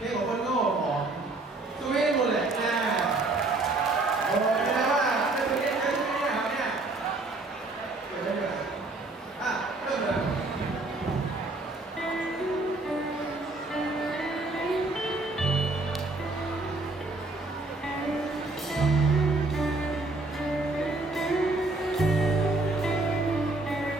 给我分肉。